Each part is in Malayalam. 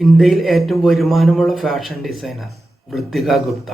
ഇന്ത്യയിൽ ഏറ്റവും വരുമാനമുള്ള ഫാഷൻ ഡിസൈനർ വൃത്തിക ഗുപ്ത.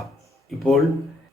ഇപ്പോൾ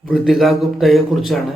വൃത്തിക ഗുപ്തയെ കുറിച്ചാണ്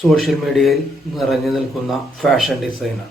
സോഷ്യൽ മീഡിയയിൽ നിറഞ്ഞു നിൽക്കുന്ന ഫാഷൻ ഡിസൈനർ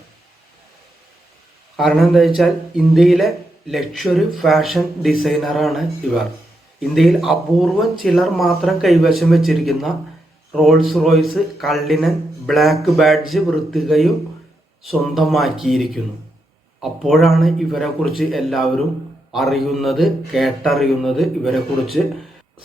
കാരണം എന്താ വെച്ചാൽ ഇന്ത്യയിലെ ലക്ഷറി ഫാഷൻ ഡിസൈനറാണ് ഇവർ. ഇന്ത്യയിൽ അപൂർവം ചിലർ മാത്രം കൈവശം വെച്ചിരിക്കുന്ന Rolls Royce Cullinan Black Badge വൃത്തികയും സ്വന്തമാക്കിയിരിക്കുന്നു. അപ്പോഴാണ് ഇവരെക്കുറിച്ച് എല്ലാവരും അറിയുന്നത് കേട്ടറിയുന്നത് ഇവരെക്കുറിച്ച്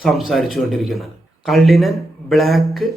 സംസാരിച്ചു കൊണ്ടിരിക്കുന്നത് കള്ളിനൻ ബ്ലാക്ക്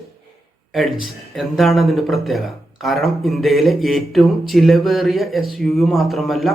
എഡ്ജ്. എന്താണ് അതിന്റെ പ്രത്യേകത? കാരണം ഇന്ത്യയിലെ ഏറ്റവും ചിലവേറിയ എസ് യു യു മാത്രമല്ല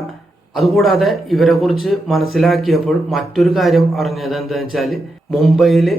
അതുകൂടാതെ ഇവരെക്കുറിച്ച് മനസ്സിലാക്കിയപ്പോൾ മറ്റൊരു കാര്യം അറിഞ്ഞത് എന്താണെന്ന് വെച്ചാൽ മുംബൈയിൽ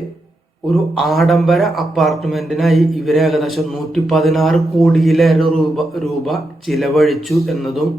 ഒരു ആഡംബര അപ്പാർട്ട്മെന്റിനായി ഇവരെ ഏകദേശം നൂറ്റി പതിനാറ് കോടിയിലേറെ രൂപ രൂപ ചിലവഴിച്ചു എന്നതും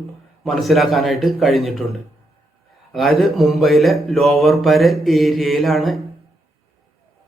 മനസ്സിലാക്കാനായിട്ട് കഴിഞ്ഞിട്ടുണ്ട്. അതായത് മുംബൈയിലെ ലോവർ പരൽ ഏരിയയിലാണ്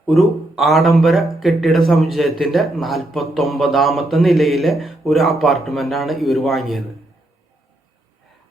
ഒരു ആഡംബര കെട്ടിട സമുച്ചയത്തിന്റെ നാൽപ്പത്തൊമ്പതാമത്തെ നിലയിലെ ഒരു അപ്പാർട്ട്മെന്റ് ആണ് ഇവർ വാങ്ങിയത്.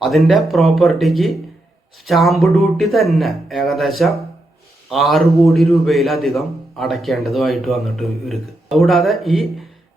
അതിന്റെ പ്രോപ്പർട്ടിക്ക് സ്റ്റാമ്പ് ഡ്യൂട്ടി തന്നെ ഏകദേശം ആറ് കോടി രൂപയിലധികം അടയ്ക്കേണ്ടതുമായിട്ട് വന്നിട്ട് ഇവർക്ക്. അതുകൂടാതെ ഈ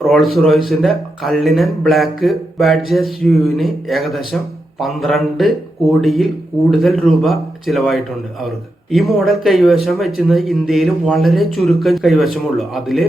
റോൾസ് റോയ്സിന്റെ കള്ളിനൻ ബ്ലാക്ക് ബാഡ്ജസ് യുവിന് ഏകദേശം പന്ത്രണ്ട് കോടിയിൽ കൂടുതൽ രൂപ ചിലവായിട്ടുണ്ട് അവർക്ക്. ഈ മോഡൽ കൈവശം വെച്ചിരുന്നത് ഇന്ത്യയിൽ വളരെ ചുരുക്കം കൈവശമുള്ളൂ. അതിൽ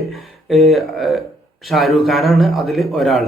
ഷാരൂഖ് ഖാനാണ് അതിൽ ഒരാൾ.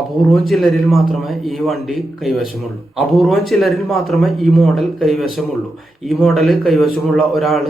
അപൂർവം ചിലരിൽ മാത്രമേ ഈ വണ്ടി കൈവശമുള്ളൂ. അപൂർവം ചിലരിൽ മാത്രമേ ഈ മോഡൽ കൈവശമുള്ളൂ. ഈ മോഡൽ കൈവശമുള്ള ഒരാൾ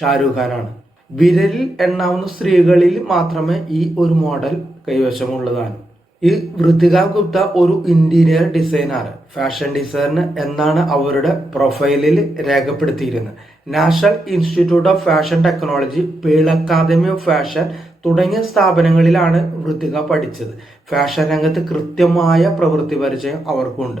ഷാരൂഖ് ഖാനാണ്. വിരലിൽ എണ്ണാവുന്ന സ്ത്രീകളിൽ മാത്രമേ ഈ ഒരു മോഡൽ കൈവശമുള്ളതാണ്. ഈ വൃത്തിക ഗുപ്ത ഒരു ഇന്റീരിയർ ഡിസൈനർ ഫാഷൻ ഡിസൈനർ എന്നാണ് അവരുടെ പ്രൊഫൈലിൽ രേഖപ്പെടുത്തിയിരുന്നത്. National Institute of Fashion Technology Pearl Academy of Fashion തുടങ്ങിയ സ്ഥാപനങ്ങളിലാണ് വൃത്തിക പഠിച്ചത്. ഫാഷൻ രംഗത്ത് കൃത്യമായ പ്രവൃത്തി പരിചയം അവർക്കുണ്ട്.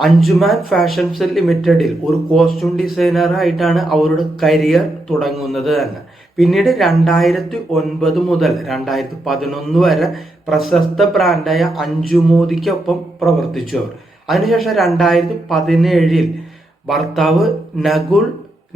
അഞ്ജുമാൻ ഫാഷൻസ് ലിമിറ്റഡിൽ ഒരു കോസ്റ്റ്യൂം ഡിസൈനർ ആയിട്ടാണ് അവരുടെ കരിയർ തുടങ്ങുന്നത് തന്നെ. പിന്നീട് രണ്ടായിരത്തി ഒൻപത് മുതൽ രണ്ടായിരത്തി പതിനൊന്ന് വരെ പ്രശസ്ത ബ്രാൻഡായ അഞ്ജുമോദിക്കൊപ്പം പ്രവർത്തിച്ചു അവർ. അതിനുശേഷം രണ്ടായിരത്തി പതിനേഴിൽ ഭർത്താവ് നഗുൾ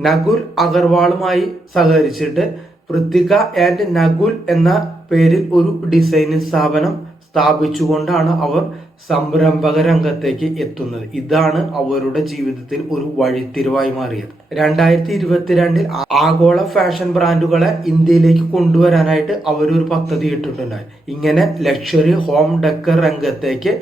നഗുൽ അഗർവാളുമായി സഹകരിച്ചിട്ട് പൃഥ്വിക ആൻഡ് നഗുൽ എന്ന പേരിൽ ഒരു ഡിസൈനിങ് സ്ഥാപനം സ്ഥാപിച്ചുകൊണ്ടാണ് അവർ സംരംഭക രംഗത്തേക്ക് എത്തുന്നത്. ഇതാണ് അവരുടെ ജീവിതത്തിൽ ഒരു വഴിത്തിരിവായി മാറിയത്. രണ്ടായിരത്തി ഇരുപത്തിരണ്ടിൽ ആഗോള ഫാഷൻ ബ്രാൻഡുകളെ ഇന്ത്യയിലേക്ക് കൊണ്ടുവരാനായിട്ട് അവരൊരു പദ്ധതി ഇട്ടിട്ടുണ്ടായി. ഇങ്ങനെ ലക്ഷറി ഹോം ഡെക്കർ രംഗത്തേക്ക്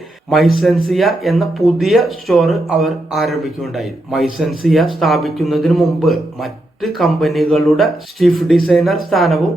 മൈസൻസിയ എന്ന പുതിയ സ്റ്റോർ അവർ ആരംഭിക്കുകയുണ്ടായി. മൈസൻസിയ സ്ഥാപിക്കുന്നതിന് മുമ്പ് മറ്റ് കമ്പനികളുടെ ചീഫ് ഡിസൈനർ സ്ഥാനവും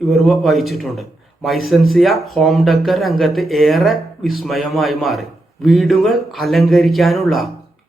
ഇവർ വഹിച്ചിട്ടുണ്ട്. മൈസൻസിയ ഹോം ഡെക്കർ രംഗത്ത് ഏറെ വിസ്മയമായി മാറി. വീടുകൾ അലങ്കരിക്കാനുള്ള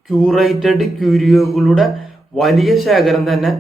ക്യൂറേറ്റഡ് ക്യൂരിയോകളുടെ വലിയ ശേഖരം തന്നെ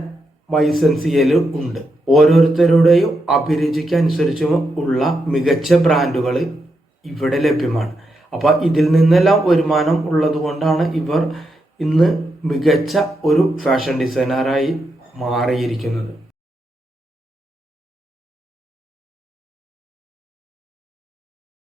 മൈസൻസിയയിൽ ഉണ്ട്. ഓരോരുത്തരുടെയും അഭിരുചിക്ക് അനുസരിച്ചും ഉള്ള മികച്ച ബ്രാൻഡുകൾ ഇവിടെ ലഭ്യമാണ്. അപ്പോൾ ഇതിൽ നിന്നെല്ലാം വരുമാനം ഉള്ളതുകൊണ്ടാണ് ഇവർ ഇന്ന് മികച്ച ഒരു ഫാഷൻ ഡിസൈനറായി മാറിയിരിക്കുന്നത്.